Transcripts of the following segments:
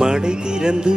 மடை திறந்து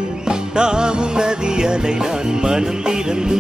தாவும் நதி அலை நான் மனம் திறந்து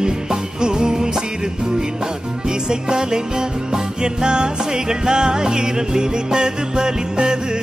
கூவும் சிறு குயில் நான் இசை கலைஞர் என் ஆசைகள் ஆயிரம் நினைத்தது பலித்தது.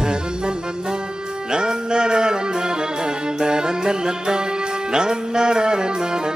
நான் நான் நான் நான் நான் நான்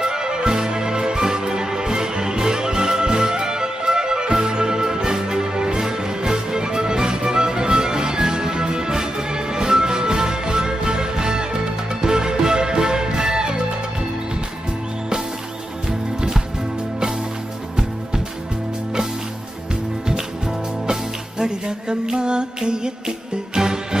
கைய கட்டு. தட்டு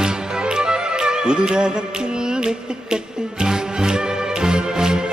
புது ராகத்தில் வெட்டுக்கட்டு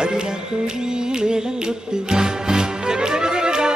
அடிராக்கோழி மேளங்கொட்டு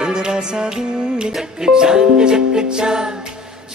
இந்த ராசாவின் நெக்கு ஜாங்கு ஜக்கு சா.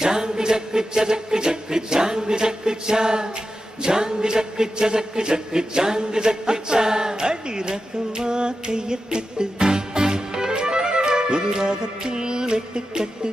ஜாங்கு ஜக்கு ஜக்கு ஜக்கு ஜாங்கு ஜக்கு சா. ஜாங்கு ஜக்கு ஜக்கு ஜக்கு ஜாங்கு ஜக்கு சா. அடிராக்கம்மா கையை தட்டு. புது ராகத்தில் வெட்டுக்கட்டு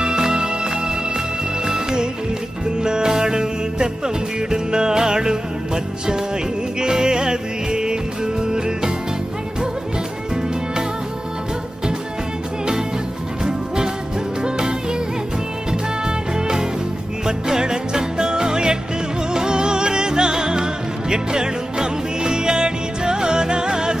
எட்டணும் தம்பி அடிஜோனாக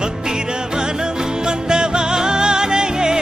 பக்திரவனம் வந்தவானையே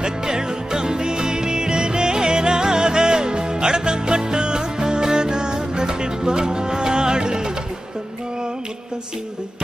வானையே தம்பி வீடு நேராக. அடத்தம் பாடு முத்தம்மா முத்த சிந்து.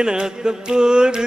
அக்க போரு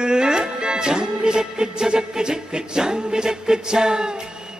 ஜாங்கு ஜக்கு ஜக்கு ஜக்கு ஜாங்கு ஜக்கு சா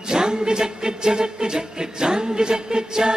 ஜாங்கு ஜக்கு ஜக்கு ஜக்கு ஜாங்கு ஜக்கு சா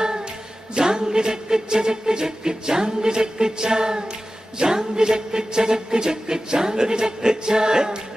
ஜாங்கு ஜக்கு ஜக்கு ஜக்கு ஜாங்கு ஜக்கு சா ஜாங்கு ஜக்கு ஜக்கு ஜக்கு ஜாங்கு ஜக்கு சா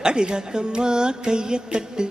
அடிராக்கம்மா கைய தட்டு.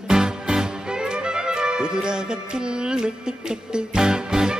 புதுராகத்தில் மெட்டுக்கட்டு மனே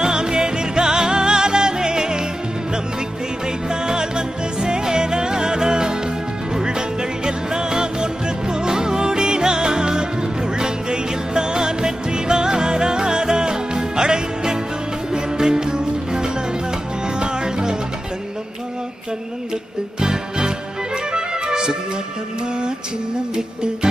விட்டு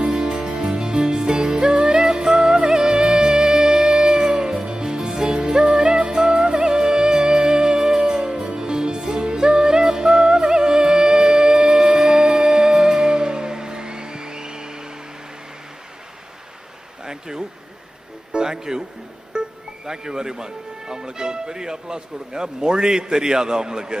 தெரியாது அவங்களுக்கு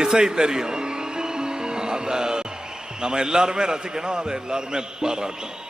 இசை தெரியும். அதை நம்ம எல்லாருமே ரசிக்கணும் அதை எல்லாருமே பாராட்டணும்.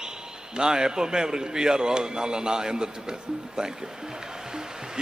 நான் எப்பவுமே அவருக்கு பிஆர் அதனால நான் எந்திரிச்சு பேசுறேன். தேங்க்யூ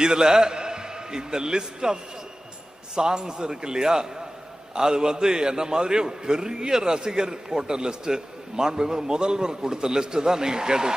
இதுல இந்த லிஸ்ட் ஆஃப் சாங்ஸ் இருக்கு இல்லையா? அது வந்து என்ன மாதிரியே பெரிய ரசிகர் போட்ட லிஸ்ட் மாண்புமிகு முதல்வர் கொடுத்த லிஸ்ட் தான் நீங்க கேட்டு